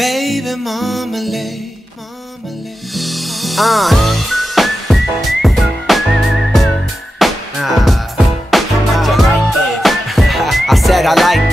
Baby marmalade, marmalade. Uh.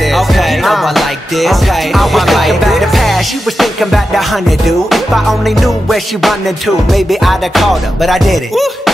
This. Okay, Uh. oh, I like this. Okay, I was I thinking like about the past, she was thinking about the honeydew. If I only knew where she running to, maybe I'd have called her, but I didn't.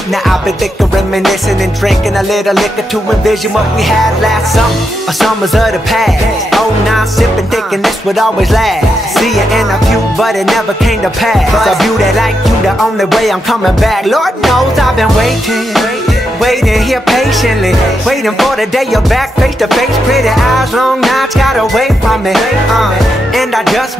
Now I've been thinking, reminiscing and drinking a little liquor to envision what we had last summer, or summers of the past. Oh, now sipping, thinking this would always last. See you in a few, but it never came to pass. A beauty like you, the only way I'm coming back. Lord knows I've been waiting. Waiting here patiently, waiting for the day you're back face to face. Pretty eyes, long nights got away from me. Uh, and I just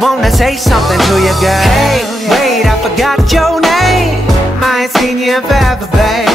wanna say something to you, girl. Hey, wait, I forgot your name. I ain't seen you in forever, baby.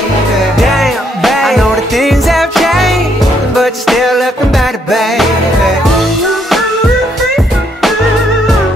Damn, baby. I know that things have changed, but you're still looking better, baby.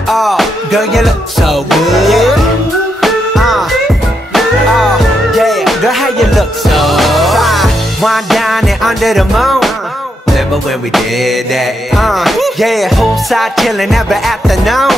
Oh, girl, you look so good. Wine down and under the moon. Remember when we did that? Uh, yeah, poolside chillin' every afternoon.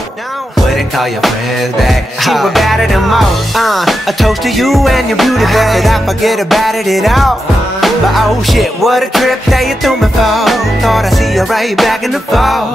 Wouldn't call your friends back. She was better than most. Uh, a toast to you and your beauty, babe. I forget about it at all. But oh shit, what a trip that you threw me for. Thought I'd see you right back in the fall.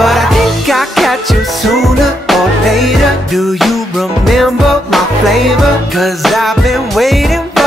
But I think I catch you sooner or later. Do you remember my flavor? Cause I've been waiting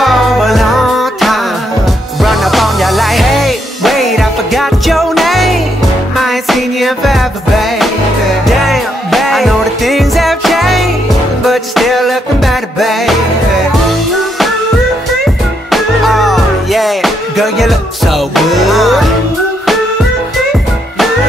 but you're still looking better, baby. Oh, yeah, girl, you look so good.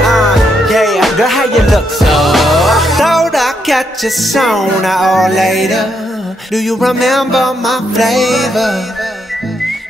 Uh, yeah, girl, how you look so? Thought I'd catch you sooner or later. Do you remember my flavor?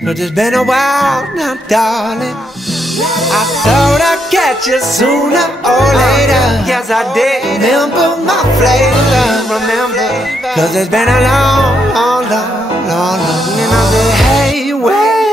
Cause it's been a while now, darling. I thought I'd catch you sooner or later. Yes, I did. Remember my flavor. Remember. Cause it's been a long, long, long, long, long. And I said, hey, wait.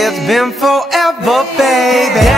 It's been forever, baby.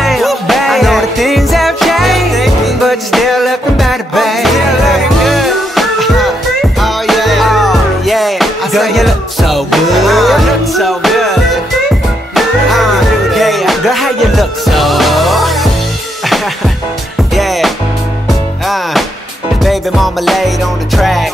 Baby laid on the track.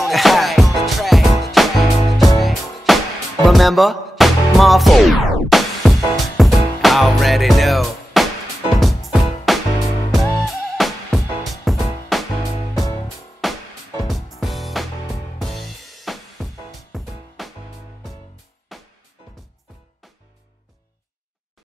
Remember, motherfucker. Already know.